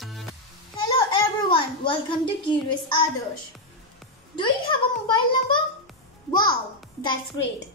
Hello everyone, welcome to Curious Adersh. Do you have a mobile number? Wow, that's great.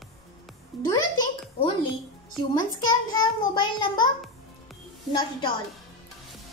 Do you think only humans can have mobile number? Not at all.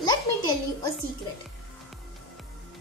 Let me tell you a secret.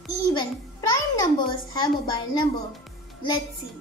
Even prime numbers have mobile number. Let's see.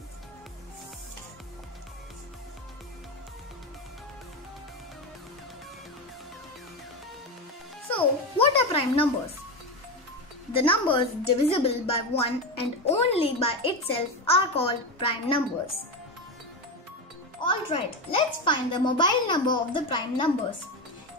So, what are prime numbers? The numbers divisible by 1 and only by itself are called prime numbers. Alright, let's find the mobile number of the prime numbers.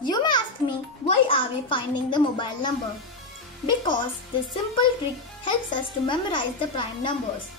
You may ask me, why are we finding the mobile number? Because this simple trick helps us to memorize the prime numbers.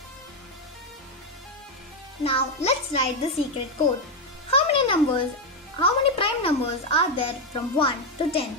Now, let's write the secret code. How many numbers, how many prime numbers are there from 1 to 10?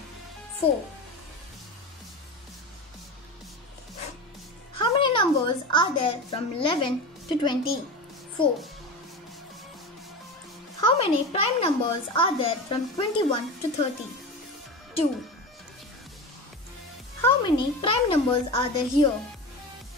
4. How many numbers are there from 11 to 20? 4. How many prime numbers are there from 21 to 30? 2. How many prime numbers are there here?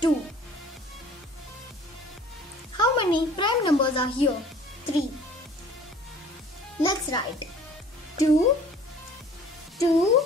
2. How many prime numbers are here? 3. Let's write 2, 2,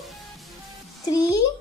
3,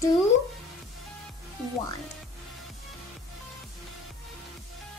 2, 1.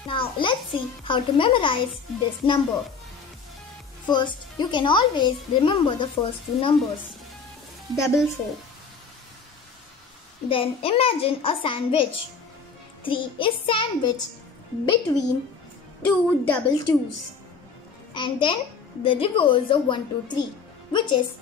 Now let's see how to memorize this number. First, you can always remember the first two numbers. Double four. Then imagine a sandwich. 3 is sandwiched between two double twos. And then the reverse of one, two, three, which is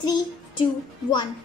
3, 2, 1.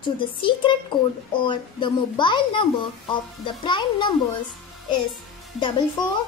So the secret code or the mobile number of the prime numbers is double four,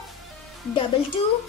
double two,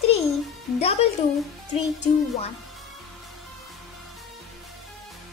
three, double two, three, two, one.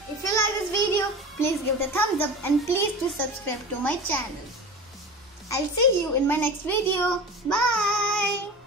If you like this video, please give it a thumbs up and please do subscribe to my channel. I'll see you in my next video. Bye.